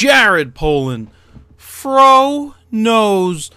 Jared Polin, Fro knows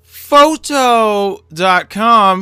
photo.com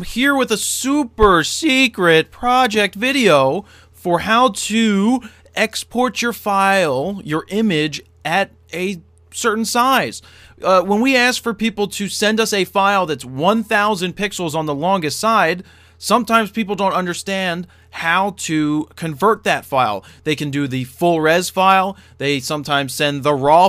here with a super secret project video for how to export your file, your image at a certain size. Uh, when we ask for people to send us a file that's 1000 pixels on the longest side, sometimes people don't understand how to convert that file. They can do the full res file. They sometimes send the raw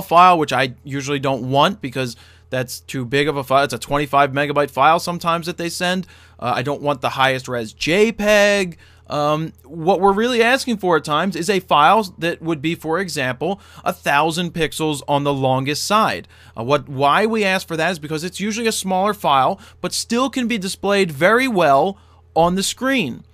file, which I usually don't want because that's too big of a file. It's a 25 megabyte file sometimes that they send. Uh, I don't want the highest res JPEG. Um, what we're really asking for at times is a file that would be, for example, a thousand pixels on the longest side. Uh, what why we ask for that is because it's usually a smaller file, but still can be displayed very well on the screen.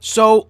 So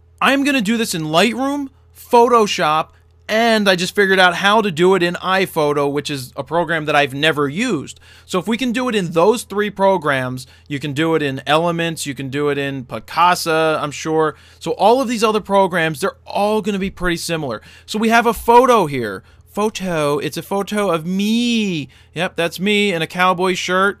I'm going to do this in Lightroom, Photoshop, and I just figured out how to do it in iPhoto, which is a program that I've never used. So if we can do it in those three programs, you can do it in Elements, you can do it in Picasa, I'm sure. So all of these other programs, they're all going to be pretty similar. So we have a photo here. Photo, it's a photo of me. Yep, that's me in a cowboy shirt.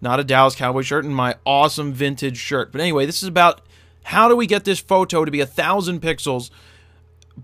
Not a Dallas Cowboy shirt, and my awesome vintage shirt. But anyway, this is about how do we get this photo to be a thousand pixels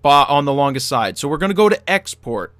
on the longest side. So we're going to go to export.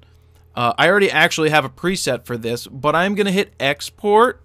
Uh, I already actually have a preset for this, but I'm going to hit export.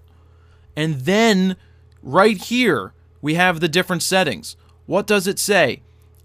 And then right here, we have the different settings. What does it say?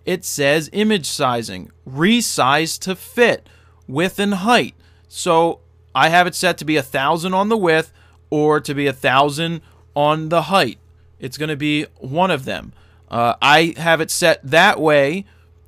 It says image sizing, resize to fit, width and height. So I have it set to be a thousand on the width or to be a thousand on the height. It's going to be one of them. Uh, I have it set that way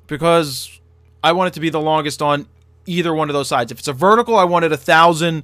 because I want it to be the longest on either one of those sides. If it's a vertical, I want it a thousand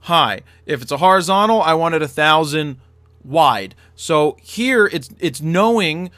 high. If it's a horizontal, I want it a thousand wide. So here it's it's knowing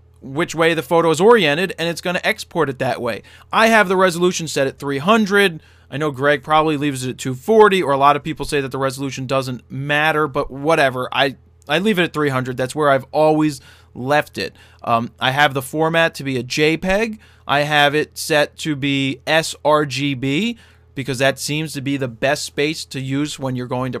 which way the photo is oriented and it's going to export it that way. I have the resolution set at 300. I know Greg probably leaves it at 240 or a lot of people say that the resolution doesn't matter, but whatever. I I leave it at 300. That's where I've always left it. Um, I have the format to be a JPEG. I have it set to be sRGB because that seems to be the best space to use when you're going to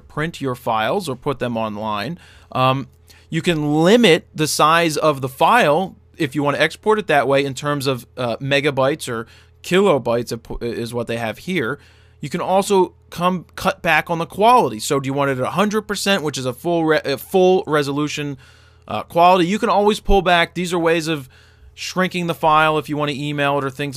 print your files or put them online. Um, you can limit the size of the file if you want to export it that way in terms of uh, megabytes or kilobytes is what they have here. You can also come cut back on the quality. So do you want it at 100%, which is a full re- a full resolution uh, quality? You can always pull back. These are ways of shrinking the file if you want to email it or things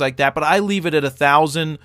like that. But I leave it at a thousand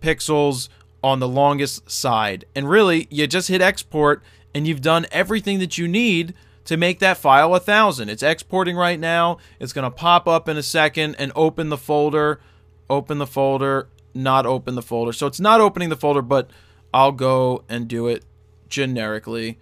pixels on the longest side. And really, you just hit export and you've done everything that you need to make that file a thousand. It's exporting right now. It's going to pop up in a second and open the folder, open the folder, not open the folder. So it's not opening the folder, but I'll go and do it generically.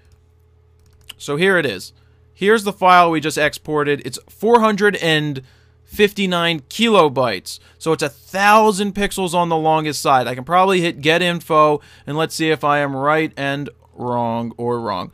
So here it is. Here's the file we just exported. It's 459 kilobytes. So it's a thousand pixels on the longest side. I can probably hit get info and let's see if I am right and wrong or wrong.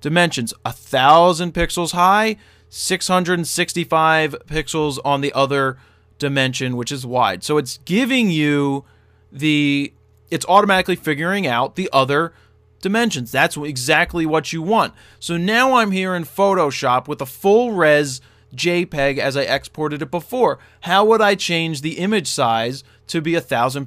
Dimensions a thousand pixels high, 665 pixels on the other dimension, which is wide. So it's giving you the it's automatically figuring out the other dimensions. That's exactly what you want. So now I'm here in Photoshop with a full res JPEG as I exported it before. How would I change the image size to be a thousand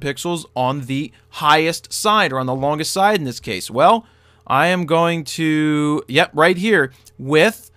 pixels on the highest side or on the longest side in this case? Well, I am going to, yep, right here with,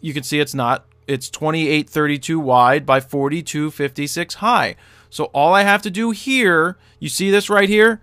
you can see it's not, it's 2832 wide by 4256 high. So all I have to do here, you see this right here?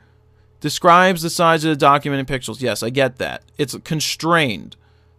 describes the size of the document in pixels. Yes, I get that. It's constrained.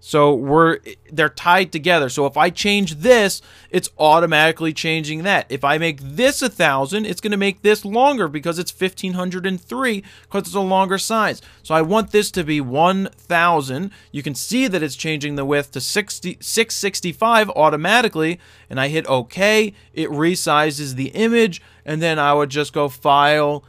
So we're they're tied together. So if I change this, it's automatically changing that. If I make this a thousand, it's going to make this longer because it's 1503 because it's a longer size. So I want this to be 1000. You can see that it's changing the width to 60, 665 automatically. And I hit OK. It resizes the image. And then I would just go File,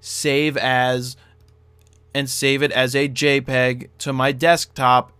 Save As and save it as a JPEG to my desktop.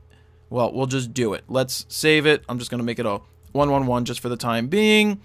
Well, we'll just do it. Let's save it. I'm just going to make it a 111 just for the time being.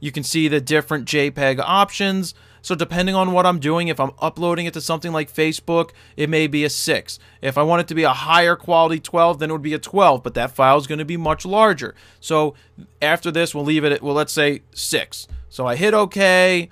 You can see the different JPEG options. So depending on what I'm doing, if I'm uploading it to something like Facebook, it may be a 6. If I want it to be a higher quality 12, then it would be a 12, but that file is going to be much larger. So after this, we'll leave it at, well, let's say 6. So I hit OK,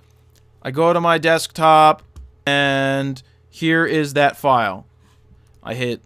I go to my desktop, and here is that file. I hit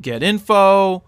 get info,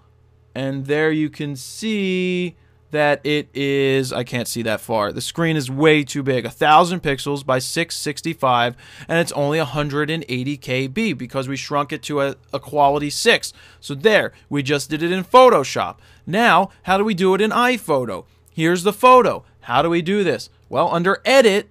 and there you can see that it is I can't see that far. The screen is way too big, a thousand pixels by 665, and it's only 180 KB because we shrunk it to a, a quality six. So there, we just did it in Photoshop. Now, how do we do it in iPhoto? Here's the photo. How do we do this? Well, under Edit,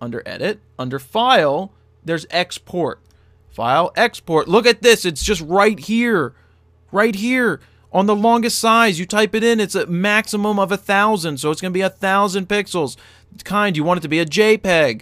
under Edit, under File, there's Export. File, Export. Look at this. It's just right here. Right here on the longest size. You type it in, it's a maximum of a thousand, so it's going to be a thousand pixels. Kind, you want it to be a JPEG.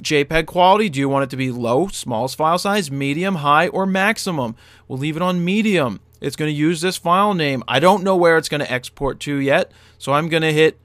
JPEG quality, do you want it to be low, smallest file size, medium, high, or maximum? We'll leave it on medium. It's going to use this file name. I don't know where it's going to export to yet, so I'm going to hit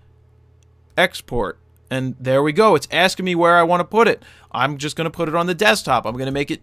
export. And there we go. It's asking me where I want to put it. I'm just going to put it on the desktop. I'm going to make it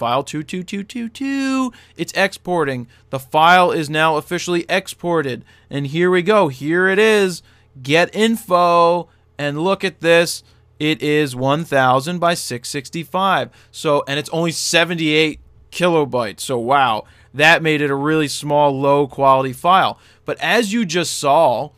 File 22222. It's exporting. The file is now officially exported. And here we go. Here it is. Get info. And look at this. It is 1000 by 665. So, and it's only 78 kilobytes. So, wow. That made it a really small, low quality file. But as you just saw,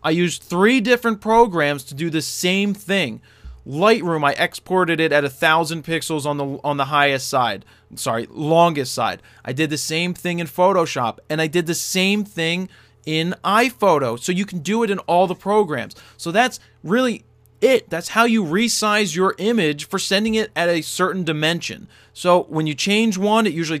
I used three different programs to do the same thing. Lightroom, I exported it at a thousand pixels on the on the highest side. Sorry, longest side. I did the same thing in Photoshop, and I did the same thing in iPhoto. So you can do it in all the programs. So that's really it. That's how you resize your image for sending it at a certain dimension. So when you change one, it usually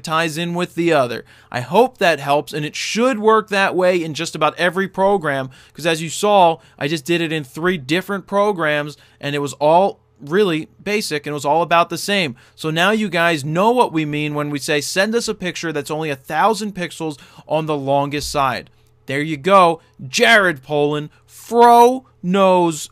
ties in with the other. I hope that helps, and it should work that way in just about every program, because as you saw, I just did it in three different programs, and it was all really basic and it was all about the same. So now you guys know what we mean when we say send us a picture that's only a thousand pixels on the longest side. There you go. Jared Polin, Fro knows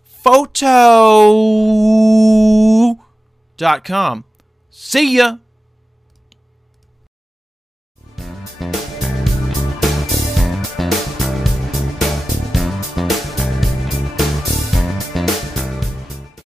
photo.com. See ya!